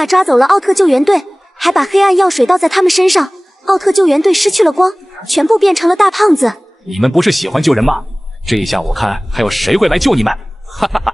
亚抓走了奥特救援队，还把黑暗药水倒在他们身上。奥特救援队失去了光，全部变成了大胖子。你们不是喜欢救人吗？这一下我看还有谁会来救你们？哈哈哈！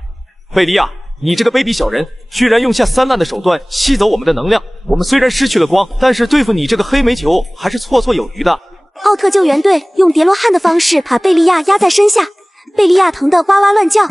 贝利亚，你这个卑鄙小人，居然用下三滥的手段吸走我们的能量。我们虽然失去了光，但是对付你这个黑煤球还是绰绰有余的。奥特救援队用叠罗汉的方式把贝利亚压在身下，贝利亚疼得哇哇乱叫。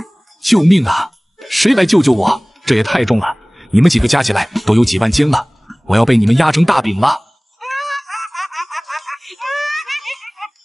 救命啊！谁来救救我？这也太重了，你们几个加起来都有几万斤了，我要被你们压成大饼了。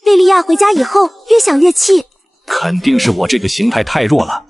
贝利亚回家以后越想越气，肯定是我这个形态太弱了，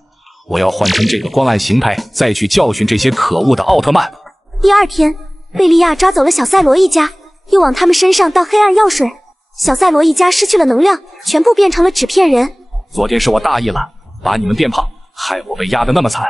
我要换成这个光暗形态，再去教训这些可恶的奥特曼。第二天，贝利亚抓走了小赛罗一家，又往他们身上倒黑暗药水，小赛罗一家失去了能量，全部变成了纸片人。昨天是我大意了，把你们变胖，害我被压得那么惨。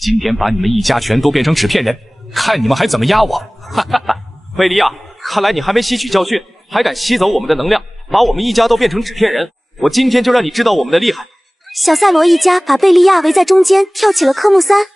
今天把你们一家全都变成纸片人，看你们还怎么压我！哈哈哈！贝利亚，看来你还没吸取教训，还敢吸走我们的能量。把我们一家都变成纸片人，我今天就让你知道我们的厉害！小赛罗一家把贝利亚围在中间，跳起了科目三。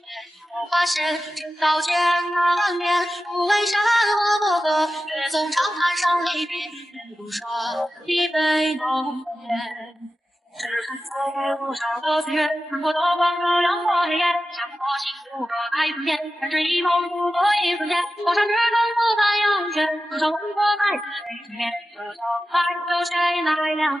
只看走过多少个岁月，穿过多光照亮我黑夜，向我倾诉个爱从前，弹指一梦度过一瞬间，我上至终不再阳缺，多少问过在此对面，这场还有谁来了？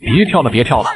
别跳了，别跳了！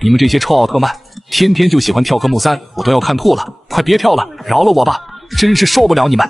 你们这些臭奥特曼，天天就喜欢跳科目三，我都要看吐了！快别跳了，饶了我吧！真是受不了你们！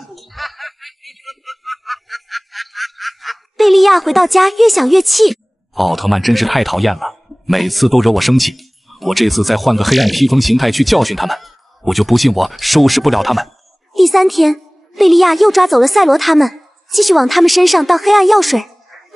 贝利亚回到家，越想越气。奥特曼真是太讨厌了。每次都惹我生气，我这次再换个黑暗披风形态去教训他们，我就不信我收拾不了他们。第三天，贝利亚又抓走了赛罗他们，继续往他们身上倒黑暗药水。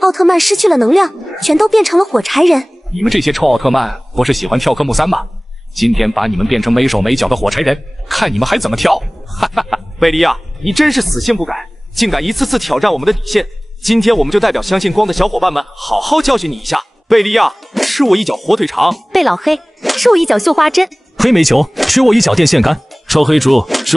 奥特曼失去了能量，全都变成了火柴人。你们这些臭奥特曼，不是喜欢跳科目三吗？今天把你们变成没手没脚的火柴人，看你们还怎么跳！哈哈哈！贝利亚，你真是死性不改，竟敢一次次挑战我们的底线。今天我们就代表相信光的小伙伴们，好好教训你一下。贝利亚，吃我一脚火腿肠；贝老黑，吃我一脚绣花针；黑煤球，吃我一脚电线杆；臭黑猪，吃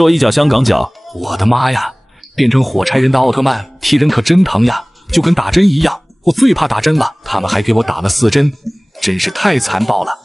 我一脚香港脚。我的妈呀！变成火柴人的奥特曼踢人可真疼呀，就跟打针一样。我最怕打针了，他们还给我打了四针，真是太残暴了。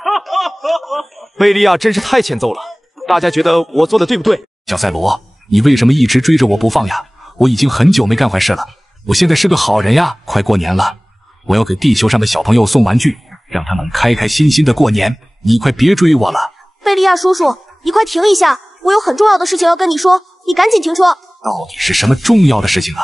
贝利亚真是太欠揍了，大家觉得我做的对不对？小赛罗，你为什么一直追着我不放呀？我已经很久没干坏事了，我现在是个好人呀。快过年了。我要给地球上的小朋友送玩具，让他们开开心心的过年。你快别追我了，贝利亚叔叔，你快停一下，我有很重要的事情要跟你说，你赶紧停车。到底是什么重要的事情啊？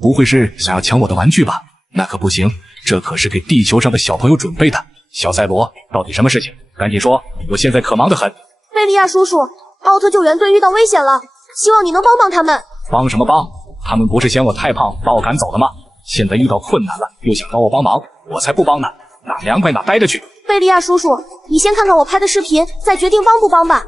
不会是想要抢我的玩具吧？那可不行，这可是给地球上的小朋友准备的。小赛罗，到底什么事情？赶紧说，我现在可忙得很。贝利亚叔叔，奥特救援队遇到危险了，希望你能帮帮他们。帮什么帮？他们不是嫌我太胖把我赶走了吗？现在遇到困难了，又想找我帮忙，我才不帮呢！哪凉快哪待着去！贝利亚叔叔，你先看看我拍的视频，再决定帮不帮吧。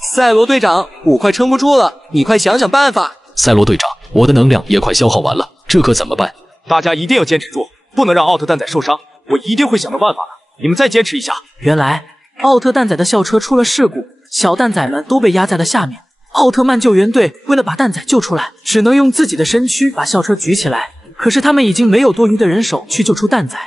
赛罗队长，我快撑不住了，你快想想办法。赛罗队长，我的能量也快消耗完了，这可怎么办？大家一定要坚持住，不能让奥特蛋仔受伤，我一定会想到办法的。你们再坚持一下。原来奥特蛋仔的校车出了事故，小蛋仔们都被压在了下面。奥特曼救援队为了把蛋仔救出来，只能用自己的身躯把校车举起来。可是他们已经没有多余的人手去救出蛋仔，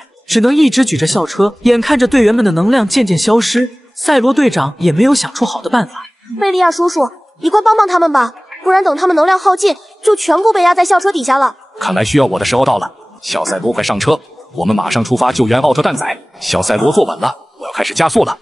只能一直举着校车。眼看着队员们的能量渐渐消失，赛罗队长也没有想出好的办法。贝利亚叔叔，你快帮帮他们吧，不然等他们能量耗尽，就全部被压在校车底下了。看来需要我的时候到了，小赛罗快上车，我们马上出发救援奥特蛋仔。小赛罗坐稳了，我要开始加速了。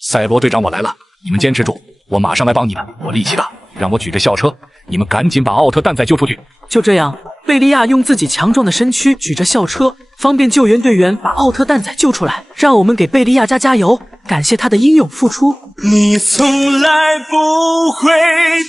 赛罗队长，我来了，你们坚持住，我马上来帮你们。我力气大。让我举着校车，你们赶紧把奥特蛋仔救出去。就这样，贝利亚用自己强壮的身躯举着校车，方便救援队员把奥特蛋仔救出来。让我们给贝利亚加加油，感谢他的英勇付出。你从来不会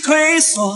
退缩。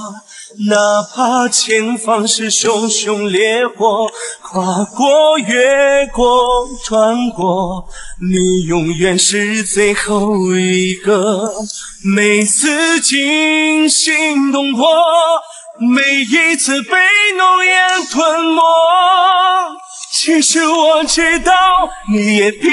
哪怕前方是熊熊烈火，跨过、越过、穿过，你永远是最后一个。每次惊心动魄，每一次被浓烟吞没，其实我知道你也平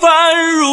凡如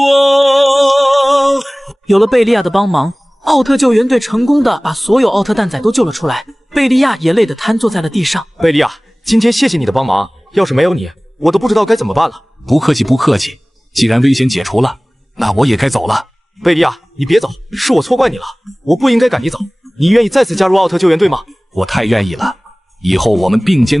我。有了贝利亚的帮忙，奥特救援队成功的把所有奥特蛋仔都救了出来。贝利亚也累得瘫坐在了地上。贝利亚，今天谢谢你的帮忙，要是没有你，我都不知道该怎么办了。不客气，不客气。既然危险解除了，那我也该走了。贝利亚，你别走，是我错怪你了，我不应该赶你走。你愿意再次加入奥特救援队吗？我太愿意了。以后我们并肩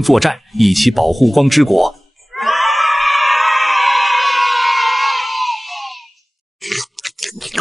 作战，一起保护光之国。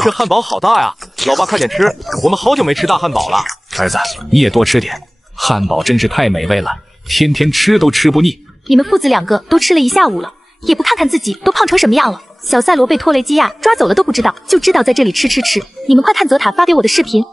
这汉堡好大呀！老爸，快点吃，我们好久没吃大汉堡了。儿子，你也多吃点，汉堡真是太美味了，天天吃都吃不腻。你们父子两个都吃了一下午了，也不看看自己都胖成什么样了。小赛罗被托雷基亚抓走了都不知道，就知道在这里吃吃吃。你们快看泽塔发给我的视频。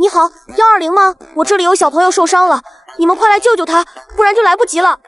你好，幺二零吗？我这里有小朋友受伤了，你们快来救救他，不然就来不及了。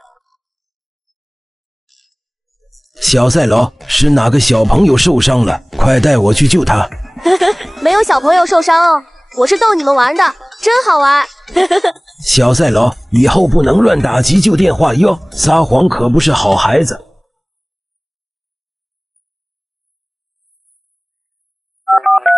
小赛罗，是哪个小朋友受伤了？快带我去救他。没有小朋友受伤哦，我是逗你们玩的，真好玩。小赛罗，以后不能乱打急救电话哟，撒谎可不是好孩子。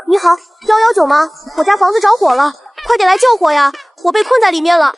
你好，幺幺九吗？我家房子着火了，快点来救火呀！我被困在里面了。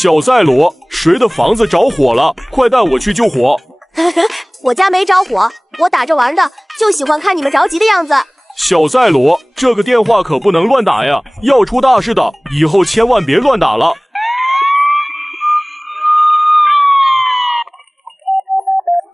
小赛罗，谁的房子着火了？快带我去救火！我家没着火，我打着玩的，就喜欢看你们着急的样子。小赛罗，这个电话可不能乱打呀，要出大事的，以后千万别乱打了。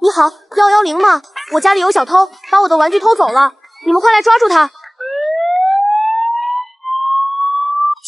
你好，幺幺零吗？我家里有小偷，把我的玩具偷走了，你们快来抓住他！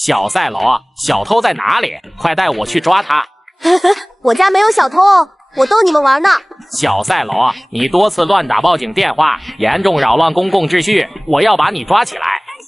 小赛罗，小偷在哪里？快带我去抓他！我家没有小偷哦，我逗你们玩呢。小赛罗，你多次乱打报警电话，严重扰乱公共秩序，我要把你抓起来。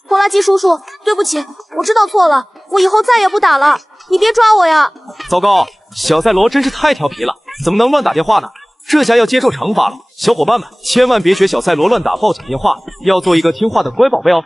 拖拉机叔叔，对不起，我知道错了，我以后再也不打了。你别抓我呀！糟糕，小赛罗真是太调皮了，怎么能乱打电话呢？这下要接受惩罚了。小伙伴们，千万别学小赛罗乱打报警电话，要做一个听话的乖宝贝哦。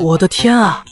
我的天啊！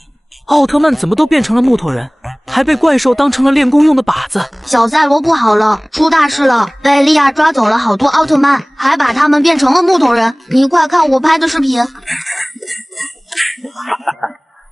奥特曼怎么都变成了木头人，还被怪兽当成了练功用的靶子。小赛罗不好了，出大事了！贝利亚抓走了好多奥特曼，还把他们变成了木头人。你快看我拍的视频。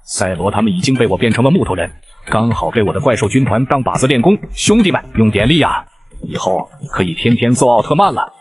赛罗他们已经被我变成了木头人，刚好被我的怪兽军团当靶子练功。兄弟们，用点力啊！以后可以天天揍奥特曼了。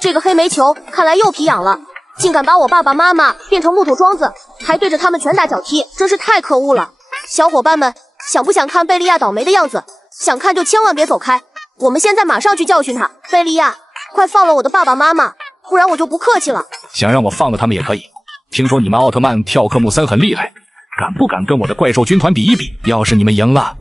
这个黑煤球看来又皮痒了。竟敢把我爸爸妈妈变成木头桩子，还对着他们拳打脚踢，真是太可恶了！小伙伴们，想不想看贝利亚倒霉的样子？想看就千万别走开，我们现在马上去教训他！贝利亚，快放了我的爸爸妈妈，不然我就不客气了。想让我放了他们也可以。听说你们奥特曼跳科目三很厉害，敢不敢跟我的怪兽军团比一比？要是你们赢了，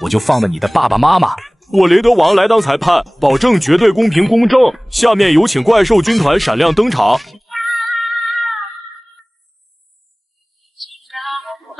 我就放了你的爸爸妈妈。我雷德王来当裁判，保证绝对公平公正。下面有请怪兽军团闪亮登场。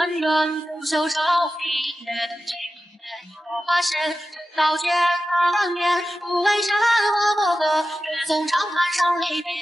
恩怨不休朝夕的情缘，我发现这道艰难面，不为山河伯格，却总长攀上离别。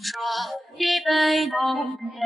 说一杯浓烈，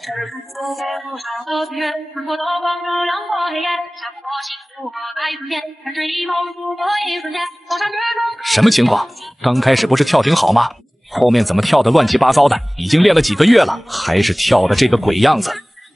这风走过多少个月，穿过刀光照亮过黑夜，想过幸福和爱分别，但是一梦度过一瞬间，高山之中。什么情况？刚开始不是跳挺好吗？后面怎么跳的乱七八糟的？已经练了几个月了，还是跳的这个鬼样子。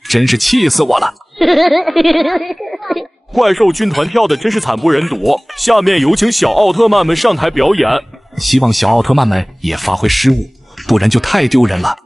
真是气死我了！怪兽军团跳的真是惨不忍睹。下面有请小奥特曼们上台表演。希望小奥特曼们也发挥失误，不然就太丢人了。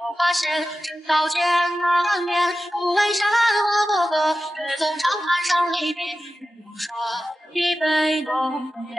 我发现这道艰难面，不为山河伯格，却总长攀上离别。说一杯浓烈。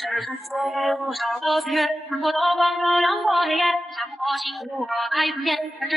是走过多少个岁月，穿过刀光照亮过黑夜，想过幸福和爱分别，但是，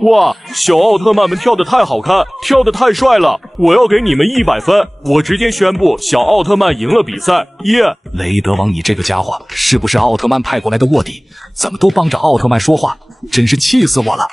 哇，小奥特曼们跳的太好看，跳的太帅了！我要给你们一百分，我直接宣布小奥特曼赢了比赛！耶！雷德王，你这个家伙是不是奥特曼派过来的卧底？怎么都帮着奥特曼说话？真是气死我了！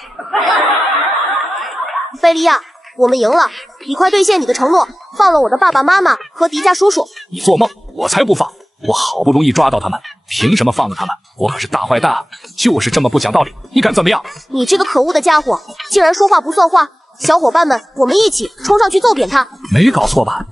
贝利亚，我们赢了，你快兑现你的承诺，放了我的爸爸妈妈和迪迦叔叔。你做梦，我才不放！我好不容易抓到他们，凭什么放了他们？我可是大坏蛋，就是这么不讲道理！你敢怎么样？你这个可恶的家伙，竟然说话不算话！小伙伴们，我们一起冲上去揍扁他！没搞错吧？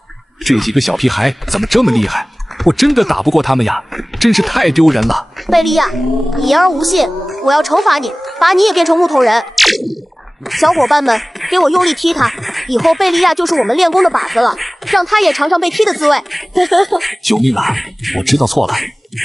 这几个小屁孩怎么这么厉害？我真的打不过他们呀，真是太丢人了！贝利亚，你言而无信，我要惩罚你，把你也变成木头人！小伙伴们，给我用力踢他！以后贝利亚就是我们练功的靶子了，让他也尝尝被踢的滋味！救命啊！我知道错了，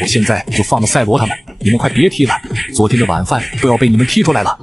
我现在就放了赛罗他们，你们快别踢了，昨天的晚饭都要被你们踢出来了！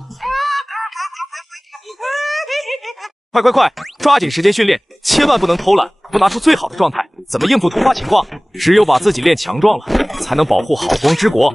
快快快，抓紧时间训练，千万不能偷懒，不拿出最好的状态，怎么应付突发情况？只有把自己练强壮了，才能保护好光之国。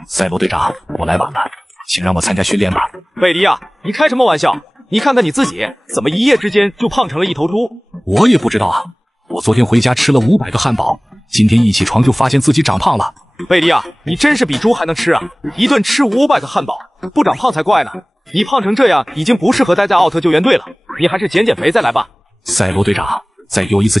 赛罗队长，我来晚了，请让我参加训练吧。贝利亚，你开什么玩笑？你看看你自己，怎么一夜之间就胖成了一头猪？我也不知道啊，我昨天回家吃了五百个汉堡，今天一起床就发现自己长胖了。贝利亚，你真是比猪还能吃啊！一顿吃五百个汉堡，不长胖才怪呢。你胖成这样，已经不适合待在奥特救援队了。你还是减减肥再来吧。赛罗队长，再给我一次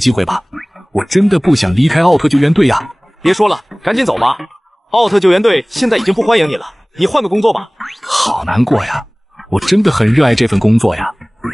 机会吧，我真的不想离开奥特救援队呀！别说了，赶紧走吧。奥特救援队现在已经不欢迎你了，你换个工作吧。好难过呀，我真的很热爱这份工作呀，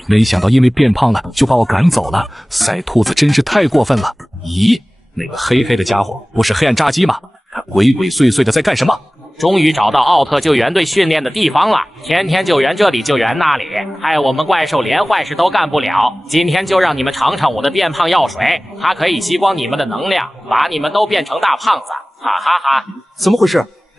没想到因为变胖了就把我赶走了。赛兔子真是太过分了。咦，那个黑黑的家伙不是黑暗炸鸡吗？他鬼鬼祟祟的在干什么？终于找到奥特救援队训练的地方了，天天救援这里救援那里，害我们怪兽连坏事都干不了。今天就让你们尝尝我的变胖药水，它可以吸光你们的能量，把你们都变成大胖子，哈哈哈！怎么回事？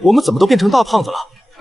我们怎么都变成大胖子了？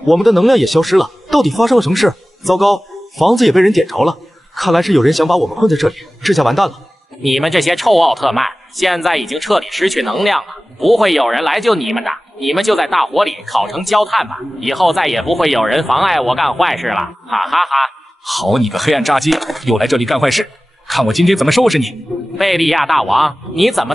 我们的能量也消失了，到底发生了什么事？糟糕，房子也被人点着了，看来是有人想把我们困在这里，这下完蛋了。你们这些臭奥特曼，现在已经彻底失去能量了，不会有人来救你们的。你们就在大火里烤成焦炭吧，以后再也不会有人妨碍我干坏事了，哈哈哈！好你个黑暗炸鸡，又来这里干坏事，看我今天怎么收拾你！贝利亚大王，你怎么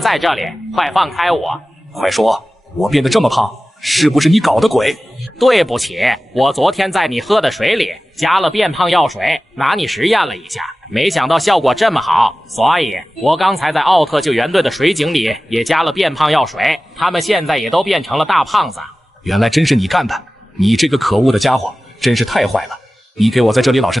在这里？快放开我！快说，我变得这么胖，是不是你搞的鬼？对不起，我昨天在你喝的水里加了变胖药水，拿你实验了一下。没想到效果这么好，所以我刚才在奥特救援队的水井里也加了变胖药水，他们现在也都变成了大胖子。原来真是你干的！你这个可恶的家伙，真是太坏了！你给我在这里老实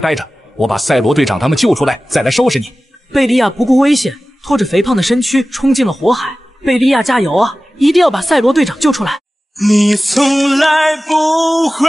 待着，我把赛罗队长他们救出来，再来收拾你。贝利亚不顾危险，拖着肥胖的身躯冲进了火海。贝利亚加油啊！一定要把赛罗队长救出来！你从来不会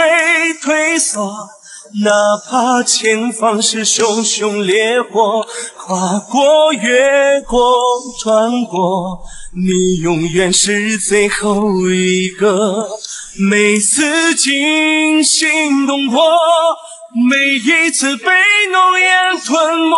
退缩。哪怕前方是熊熊烈火，跨过、越过、穿过，你永远是最后一个。每次惊心动魄，每一次被浓烟吞没，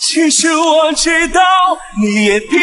其实我知道你也平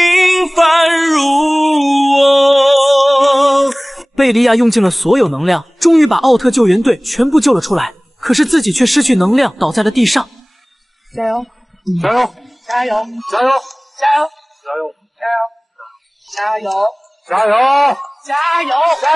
凡如我。贝利亚用尽了所有能量，终于把奥特救援队全部救了出来。可是自己却失去能量，倒在了地上。加油！加油！加油！加油！加油！加油！加油！加油！加油！加油！加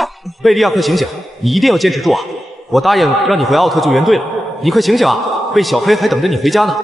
油！贝利亚，快醒醒！你一定要坚持住啊！我答应让你回奥特救援队了，你快醒醒啊！贝小黑还等着你回家呢。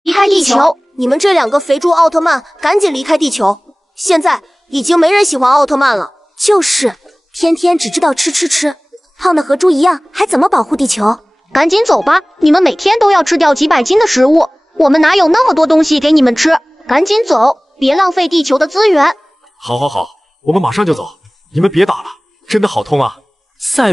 离开地球！你们这两个肥猪奥特曼，赶紧离开地球！现在。已经没人喜欢奥特曼了，就是天天只知道吃吃吃，胖的和猪一样，还怎么保护地球？赶紧走吧，你们每天都要吃掉几百斤的食物，我们哪有那么多东西给你们吃？赶紧走，别浪费地球的资源。好，好，好，我们马上就走。你们别打了，真的好痛啊！赛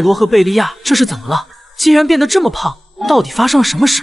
罗和贝利亚这是怎么了？竟然变得这么胖，到底发生了什么事？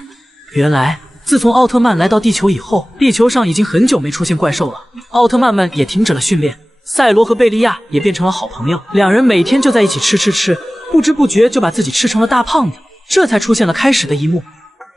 原来。自从奥特曼来到地球以后，地球上已经很久没出现怪兽了。奥特曼们也停止了训练，赛罗和贝利亚也变成了好朋友，两人每天就在一起吃吃吃，不知不觉就把自己吃成了大胖子。这才出现了开始的一幕。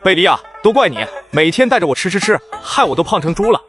贝利亚，都怪你，每天带着我吃吃吃，害我都胖成猪了。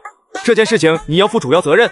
这件事情你要负主要责任。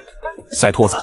赛兔子，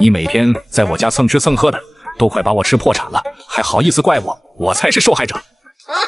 你每天在我家蹭吃蹭喝的，都快把我吃破产了，还好意思怪我？我才是受害者。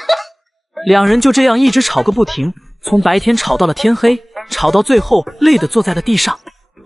两人就这样一直吵个不停。从白天吵到了天黑，吵到最后累得坐在了地上。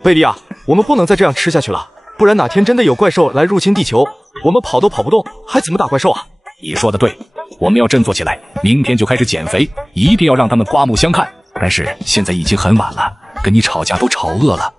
贝利亚，我们不能再这样吃下去了，不然哪天真的有怪兽来入侵地球，我们跑都跑不动，还怎么打怪兽啊？你说的对，我们要振作起来，明天就开始减肥，一定要让他们刮目相看。但是现在已经很晚了，跟你吵架都吵饿了，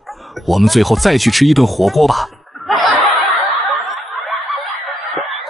我们最后再去吃一顿火锅吧。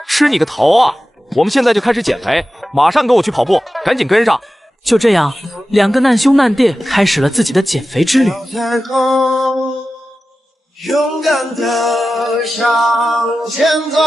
吃你个头啊！我们现在就开始减肥，马上跟我去跑步，赶紧跟上。就这样，两个难兄难弟开始了自己的减肥之旅。太空，勇敢的向前走，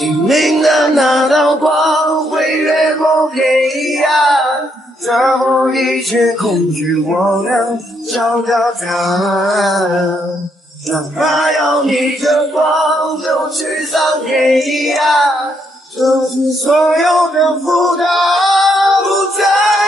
黎明的那道光会越过黑暗，打破一切恐惧，我们找到答案。哪怕要逆着光，就驱散黑暗，收起所有的负担，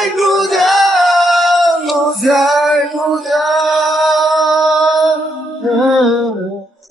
再孤单，不再孤单。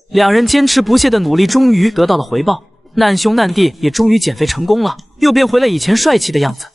两人坚持不懈的努力，终于得到了回报。难兄难弟也终于减肥成功了，又变回了以前帅气的样子。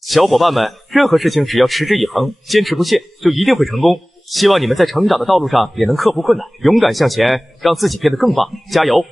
小伙伴们，任何事情只要持之以恒，坚持不懈，就一定会成功。希望你们在成长的道路上也能克服困难，勇敢向前，让自己变得更棒。加油！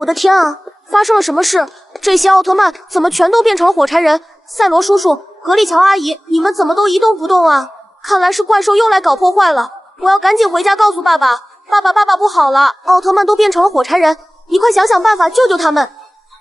我的天啊，发生了什么事？这些奥特曼怎么全都变成了火柴人？赛罗叔叔、格丽乔阿姨，你们怎么都一动不动啊？看来是怪兽又来搞破坏了。我要赶紧回家告诉爸爸。爸爸，爸爸不好了，奥特曼都变成了火柴人，你快想想办法救救他们。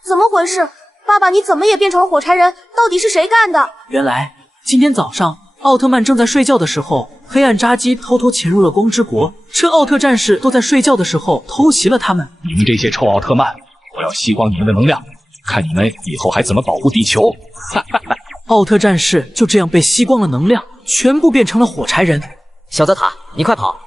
怎么回事？爸爸，你怎么也变成了火柴人？到底是谁干的？原来今天早上奥特曼正在睡觉的时候，黑暗扎基偷偷潜入了光之国，趁奥特战士都在睡觉的时候偷袭了他们。你们这些臭奥特曼，我要吸光你们的能量，看你们以后还怎么保护地球！哈哈哈！奥特战士就这样被吸光了能量，全部变成了火柴人。小泽塔，你快跑！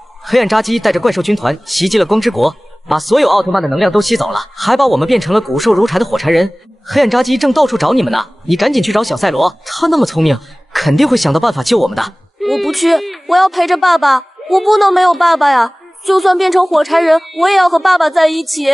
黑暗扎基带着怪兽军团袭击了光之国，把所有奥特曼的能量都吸走了，还把我们变成了骨瘦如柴的火柴人。黑暗扎基正到处找你们呢，你赶紧去找小赛罗，他那么聪明，肯定会想到办法救我们的。我不去，我要陪着爸爸，我不能没有爸爸呀！就算变成火柴人，我也要和爸爸在一起。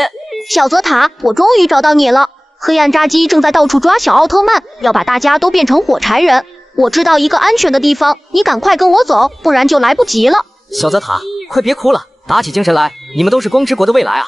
小泽塔，我终于找到你了。黑暗扎基正在到处抓小奥特曼，要把大家都变成火柴人。我知道一个安全的地方，你赶快跟我走，不然就来不及了。小泽塔，快别哭了，打起精神来，你们都是光之国的未来啊！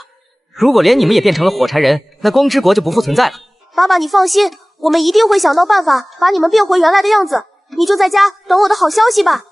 如果连你们也变成了火柴人，那光之国就不复存在了。爸爸，你放心，我们一定会想到办法把你们变回原来的样子。你就在家等我的好消息吧。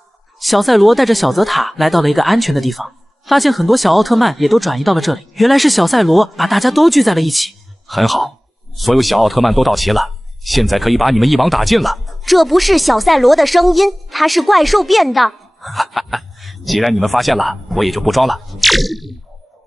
小赛罗带着小泽塔来到了一个安全的地方，发现很多小奥特曼也都转移到了这里。原来是小赛罗把大家都聚在了一起。很好，所有小奥特曼都到齐了，现在可以把你们一网打尽了。这不是小赛罗的声音，他是怪兽变的。哈哈哈！既然你们发现了，我也就不装了。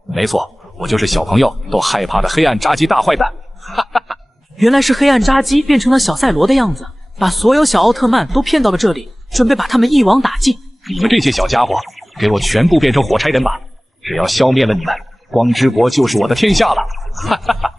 没错，我就是小朋友都害怕的黑暗扎基大坏蛋。哈哈哈！原来是黑暗扎基变成了小赛罗的样子，把所有小奥特曼都骗到了这里，准备把他们一网打尽。你们这些小家伙，给我全部变成火柴人吧！只要消灭了你们，光之国就是我的天下了。哈哈哈！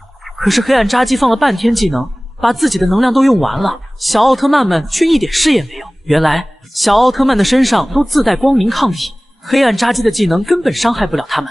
可是黑暗扎基放了半天技能，把自己的能量都用完了，小奥特曼们却一点事也没有。原来小奥特曼的身上都自带光明抗体，黑暗扎基的技能根本伤害不了他们。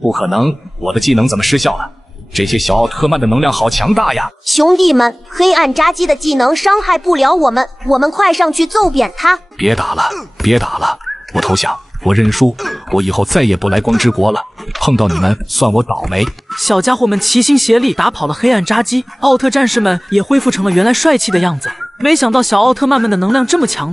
不可能，我的技能怎么失效了？这些小奥特曼的能量好强大呀！兄弟们，黑暗扎基的技能伤害不了我们，我们快上去揍扁他！别打了，别打了，我投降，我认输，我以后再也不来光之国了。碰到你们，算我倒霉。小家伙们齐心协力打跑了黑暗扎基，奥特战士们也恢复成了原来帅气的样子。没想到小奥特曼们的能量这么强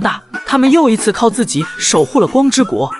大，他们又一次靠自己守护了光之国。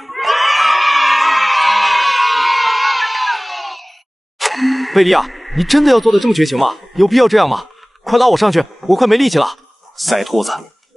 贝利亚，你真的要做的这么绝情吗？有必要这样吗？快拉我上去，我快没力气了。赛兔子，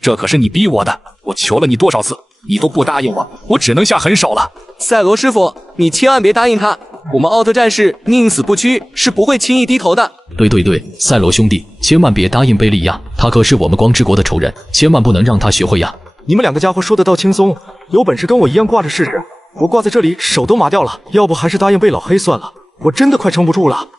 这可是你逼我的，我求了你多少次，你都不答应我，我只能下狠手了。赛罗师傅，你千万别答应他，我们奥特战士宁死不屈，是不会轻易低头的。对对对，赛罗兄弟，千万别答应贝利亚，他可是我们光之国的仇人，千万不能让他学会呀。你们两个家伙说的倒轻松，有本事跟我一样挂着试试。我挂在这里手都麻掉了，要不还是答应贝老黑算了。我真的快撑不住了，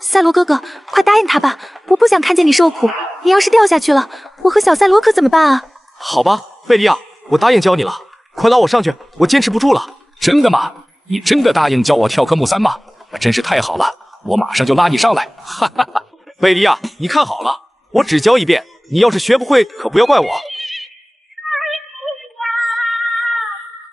赛罗哥哥，快答应他吧！我不想看见你受苦。你要是掉下去了，我和小赛罗可怎么办啊？好吧，贝利亚，我答应教你了。快拉我上去，我坚持不住了。真的吗？你真的答应教我跳科目三吗？那真是太好了，我马上就拉你上来。哈哈哈！贝利亚，你看好了，我只教一遍，你要是学不会，可不要怪我。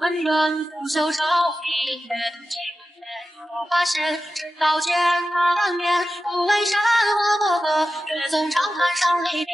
温润不朽照明的纪念，我化身，真刀剑难辨，不为山河过客，却总长攀上离别，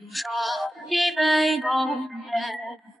不说一杯浓烈。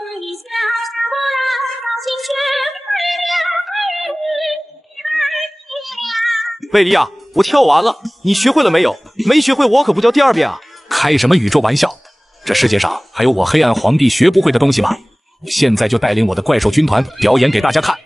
为你来体谅。贝利亚，我跳完了，你学会了没有？没学会，我可不教第二遍啊！开什么宇宙玩笑？这世界上还有我黑暗皇帝学不会的东西吗？我现在就带领我的怪兽军团表演给大家看。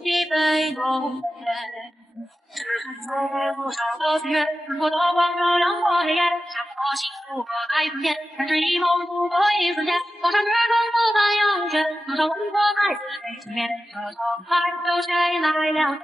一杯浓烈。只看所谓多少个岁月，穿过刀光照亮过黑夜，想破心如何爱分辨？弹指一梦，度过一瞬间，多少痴根不凡阳泉，多少温和在此被熄灭，这场还有谁来了解？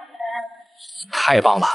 太棒了！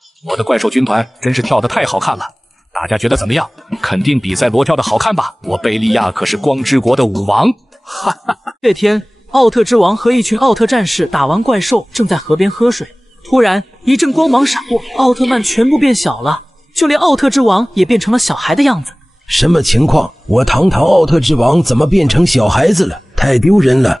我的怪兽军团真是跳得太好看了，大家觉得怎么样？肯定比赛罗跳的好看吧？我贝利亚可是光之国的舞王。哈 哈这天，奥特之王和一群奥特战士打完怪兽，正在河边喝水。突然，一阵光芒闪过，奥特曼全部变小了，就连奥特之王也变成了小孩的样子。什么情况？我堂堂奥特之王怎么变成小孩子了？太丢人了！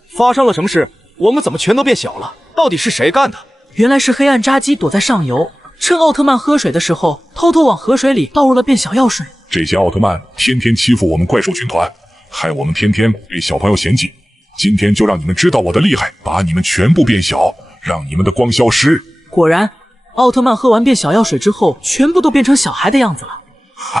发生了什么事？我们怎么全都变小了？到底是谁干的？原来是黑暗扎基躲在上游，趁奥特曼喝水的时候，偷偷往河水里倒入了变小药水。这些奥特曼天天欺负我们怪兽军团，害我们天天被小朋友嫌弃。今天就让你们知道我的厉害，把你们全部变小，让你们的光消失。果然，奥特曼喝完变小药水之后，全部都变成小孩的样子了。哈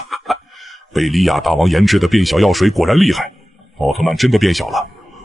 哈贝利亚大王研制的变小药水果然厉害，奥特曼真的变小了。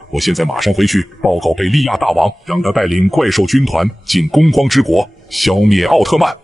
我现在马上回去报告贝利亚大王，让他带领怪兽军团进攻光之国，消灭奥特曼。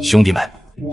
兄弟们，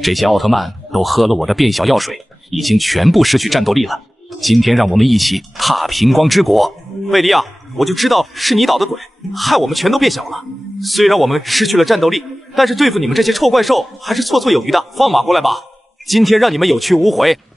这些奥特曼都喝了我的变小药水，已经全部失去战斗力了。今天让我们一起踏平光之国。贝利亚，我就知道是你捣的鬼，害我们全都变小了。虽然我们失去了战斗力，但是对付你们这些臭怪兽还是绰绰有余的。放马过来吧，今天让你们有去无回。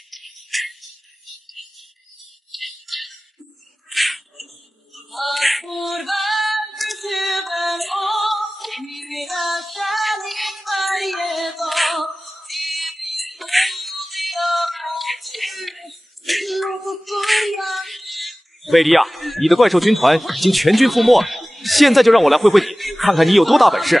贝利亚，你的怪兽军团已经全军覆没了，现在就让我来会会你，看看你有多大本事。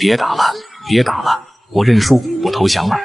别打了，别打了，我认输，我投降了。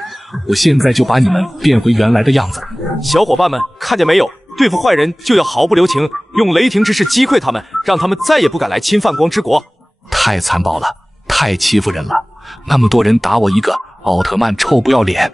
我现在就把你们变回原来的样子。小伙伴们，看见没有？对付坏人就要毫不留情，用雷霆之势击溃他们，让他们再也不敢来侵犯光之国。太残暴了，太欺负人了！那么多人打我一个，奥特曼臭不要脸！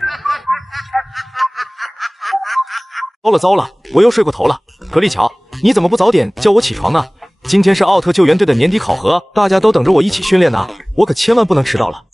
糟了糟了，我又睡过头了。格力乔，你怎么不早点叫我起床呢？今天是奥特救援队的年底考核，大家都等着我一起训练呢，我可千万不能迟到了。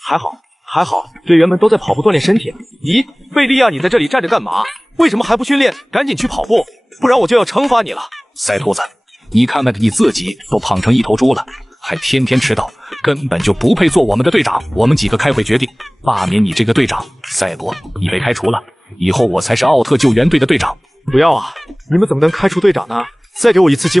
还好，还好，队员们都在跑步锻炼身体。咦，贝利亚，你在这里站着干嘛？为什么还不训练？赶紧去跑步，不然我就要惩罚你了。赛兔子，你看看你自己都胖成一头猪了，还天天迟到，根本就不配做我们的队长。我们几个开会决定，罢免你这个队长。赛罗，你被开除了，以后我才是奥特救援队的队长。不要啊！你们怎么能开除队长呢？再给我一次机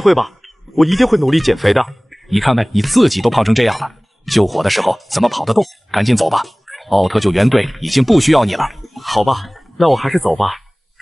会吧，我一定会努力减肥的。你看看你自己都胖成这样了，救火的时候怎么跑得动？赶紧走吧，奥特救援队已经不需要你了。好吧，那我还是走吧。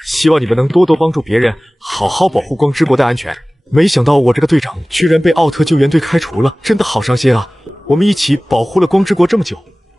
希望你们能多多帮助别人，好好保护光之国的安全。没想到我这个队长居然被奥特救援队开除了，真的好伤心啊！我们一起保护了光之国这么久，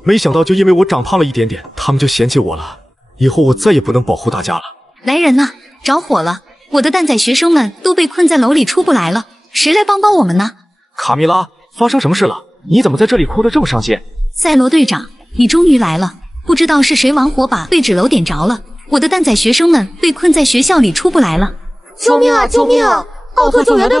没想到就因为我长胖了一点点，他们就嫌弃我了。以后我再也不能保护大家了。来人呐，着火了！我的蛋仔学生们都被困在楼里出不来了，谁来帮帮我们呢？卡米拉，发生什么事了？你怎么在这里哭得这么伤心？赛罗队长，你终于来了！不知道是谁玩火把被纸楼点着了，我的蛋仔学生们被困在学校里出不来了。救命啊！救命啊！奥特救援队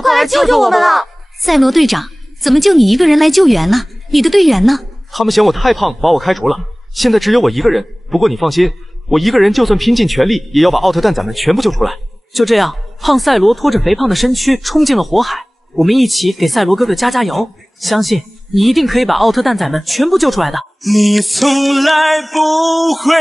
快来救救我们了！赛罗队长，怎么就你一个人来救援了？你的队员呢？他们嫌我太胖，把我开除了。现在只有我一个人。不过你放心，我一个人就算拼尽全力，也要把奥特蛋仔们全部救出来。就这样，胖赛罗拖着肥胖的身躯冲进了火海。我们一起给赛罗哥哥加加油，相信你一定可以把奥特蛋仔们全部救出来的。你从来不会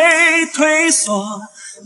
退缩，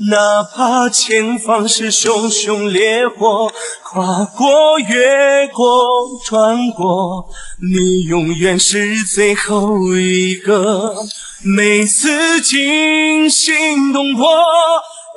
哪怕前方是熊熊烈火，跨过、越过、穿过，你永远是最后一个。每次惊心动魄，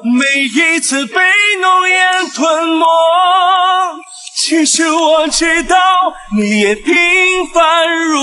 每一次被浓烟吞没。其实我知道，你也平凡如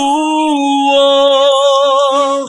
我。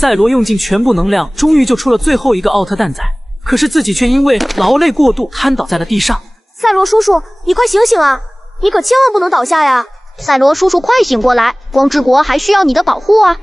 赛罗用尽全部能量，终于救出了最后一个奥特蛋仔，可是自己却因为劳累过度瘫倒在了地上。赛罗叔叔，你快醒醒啊！你可千万不能倒下呀！赛罗叔叔，快醒过来！光之国还需要你的保护啊！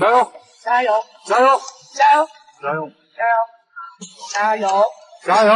加油！加油！加油！加油！加油！加油！加油！加油！加油！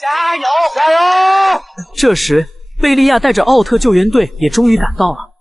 加油！加油这时，贝利亚带着奥特救援队也终于赶到了。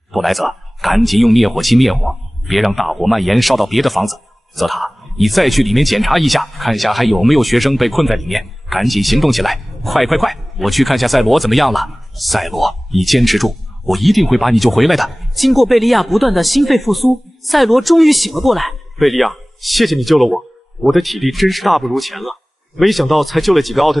布莱泽，赶紧用灭火器灭火，别让大火蔓延烧到别的房子。泽塔，你再去里面检查一下，看下还有没有学生被困在里面。赶紧行动起来！快快快！我去看下赛罗怎么样了。赛罗，你坚持住，我一定会把你救回来的。经过贝利亚不断的心肺复苏，赛罗终于醒了过来。贝利亚，谢谢你救了我，我的体力真是大不如前了。没想到才救了几个奥特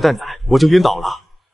蛋仔，我就晕倒了。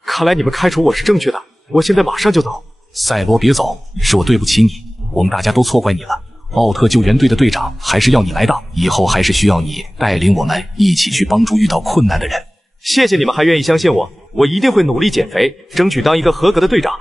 看来你们开除我是正确的，我现在马上就走。赛罗，别走，是我对不起你，我们大家都错怪你了。奥特救援队的队长还是要你来当，以后还是需要你带领我们一起去帮助遇到困难的人。谢谢你们还愿意相信我，我一定会努力减肥，争取当一个合格的队长。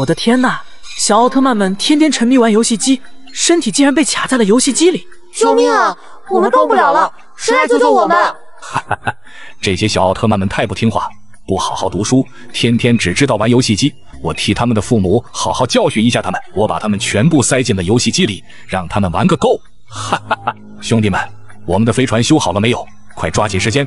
我的天呐，小奥特曼们天天沉迷玩游戏机，身体竟然被卡在了游戏机里！救命啊！我们动不了了，谁来救救我们？哈哈哈，这些小奥特曼们太不听话，不好好读书，天天只知道玩游戏机。我替他们的父母好好教训一下他们，我把他们全部塞进了游戏机里，让他们玩个够！哈哈哈，兄弟们，我们的飞船修好了没有？快抓紧时间，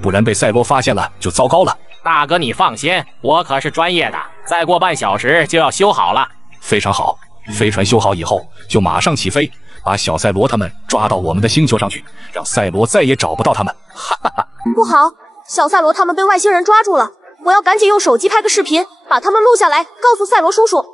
不然被赛罗发现了就糟糕了。大哥，你放心，我可是专业的，再过半小时就要修好了。非常好，飞船修好以后就马上起飞，把小赛罗他们抓到我们的星球上去，让赛罗再也找不到他们。哈哈哈！不好，小赛罗他们被外星人抓住了，我要赶紧用手机拍个视频，把他们录下来，告诉赛罗叔叔。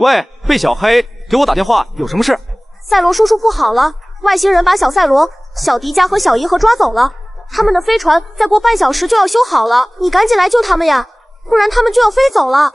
喂，贝小黑，给我打电话，有什么事？赛罗叔叔不好了，外星人把小赛罗、小迪迦和小银河抓走了。他们的飞船再过半小时就要修好了，你赶紧来救他们呀，不然他们就要飞走了。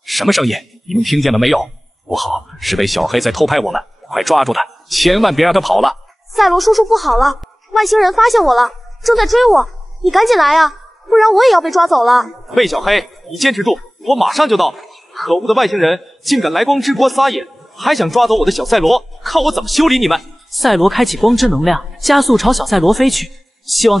什么声音？你们听见了没有？不好，是被小黑在偷拍我们，快抓住他，千万别让他跑了。赛罗叔叔不好了，外星人发现我了，正在追我，你赶紧来啊，不然我也要被抓走了。贝小黑，你坚持住，我马上就到。可恶的外星人竟敢来光之国撒野，还想抓走我的小赛罗，看我怎么修理你们！赛罗开启光之能量，加速朝小赛罗飞去，希望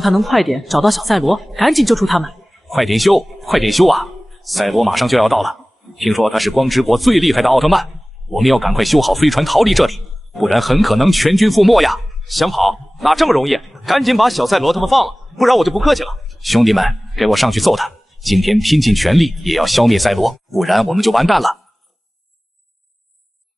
他能快点找到小赛罗，赶紧救出他们。快点修，快点修啊！赛罗马上就要到了，听说他是光之国最厉害的奥特曼，我们要赶快修好飞船逃离这里，不然很可能全军覆没呀！想跑哪这么容易？赶紧把小赛罗他们放了，不然我就不客气了。兄弟们，给我上去揍他！今天拼尽全力也要消灭赛罗，不然我们就完蛋了！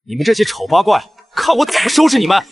你们这些丑八怪，看我怎么收拾你们！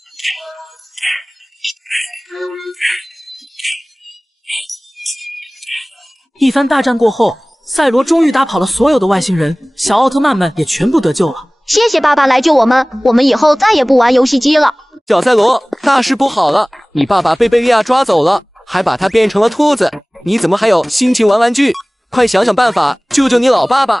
一番大战过后，赛罗终于打跑了所有的外星人，小奥特曼们也全部得救了。谢谢爸爸来救我们，我们以后再也不玩游戏机了。小赛罗，大事不好了！你爸爸被贝利亚抓走了，还把他变成了兔子，你怎么还有心情玩玩具？快想想办法救救你老爸吧！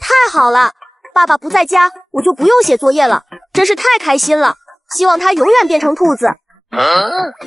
太好了，爸爸不在家，我就不用写作业了，真是太开心了。希望他永远变成兔子。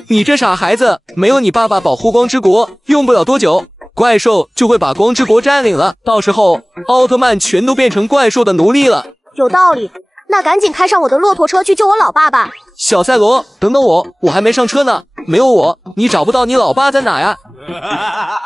你这傻孩子，没有你爸爸保护光之国，用不了多久，怪兽就会把光之国占领了。到时候，奥特曼全都变成怪兽的奴隶了。有道理，那赶紧开上我的骆驼车去救我老爸吧。小赛罗，等等我，我还没上车呢。没有我，你找不到你老爸在哪呀？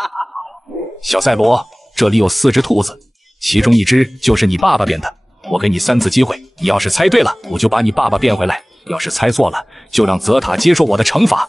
小赛罗，这里有四只兔子，其中一只就是你爸爸变的。我给你三次机会，你要是猜对了，我就把你爸爸变回来；要是猜错了，就让泽塔接受我的惩罚。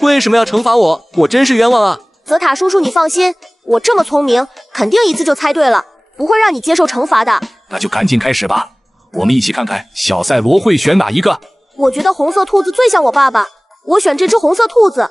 为什么要惩罚我？我真是冤枉啊！泽塔叔叔，你放心，我这么聪明，肯定一次就猜对了，不会让你接受惩罚的。那就赶紧开始吧，我们一起看看小赛罗会选哪一个。我觉得红色兔子最像我爸爸，我选这只红色兔子。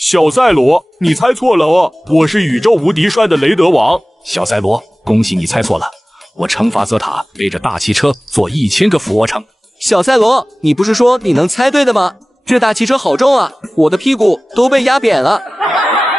小赛罗，你猜错了哦，我是宇宙无敌帅的雷德王。小赛罗，恭喜你猜错了，我惩罚泽塔背着大汽车做一千个俯卧撑。小赛罗，你不是说你能猜对的吗？这大汽车好重啊，我的屁股都被压扁了。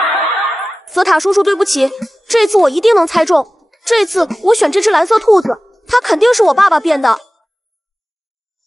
泽塔叔叔，对不起，这次我一定能猜中。这次我选这只蓝色兔子，它肯定是我爸爸变的。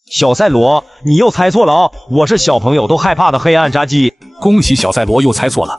小赛罗，你又猜错了哦，我是小朋友都害怕的黑暗扎基。恭喜小赛罗又猜错了，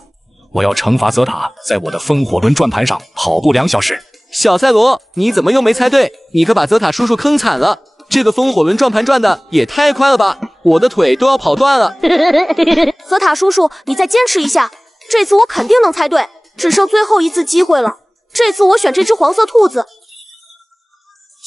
我要惩罚泽塔在我的风火轮转盘上跑步两小时。小赛罗，你怎么又没猜对？你可把泽塔叔叔坑惨了。这个风火轮转盘转的也太快了吧，我的腿都要跑断了。泽塔叔叔，你再坚持一下，这次我肯定能猜对，只剩最后一次机会了。这次我选这只黄色兔子。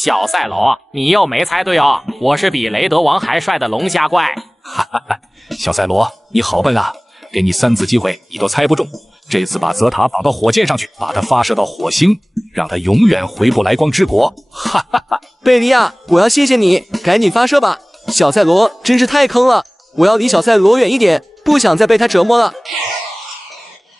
小赛罗，你又没猜对哦，我是比雷德王还帅的龙虾怪。哈哈哈，小赛罗，你好笨啊！给你三次机会，你都猜不中。这次把泽塔绑到火箭上去，把它发射到火星，让它永远回不来光之国。哈哈哈！贝利亚，我要谢谢你，赶紧发射吧。小赛罗真是太坑了，我要离小赛罗远一点，不想再被他折磨了。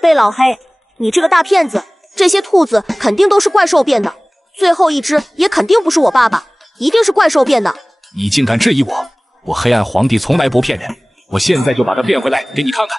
贝老黑，你这个大骗子！这些兔子肯定都是怪兽变的，最后一只也肯定不是我爸爸，一定是怪兽变的。你竟敢质疑我！我黑暗皇帝从来不骗人，我现在就把它变回来给你看看。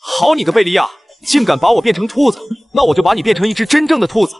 好你个贝利亚，竟敢把我变成兔子，那我就把你变成一只真正的兔子。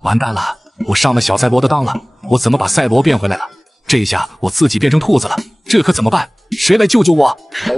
完蛋了，我上了小赛罗的当了，我怎么把赛罗变回来了？这下我自己变成兔子了，这可怎么办？谁来救救我？哎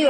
呀！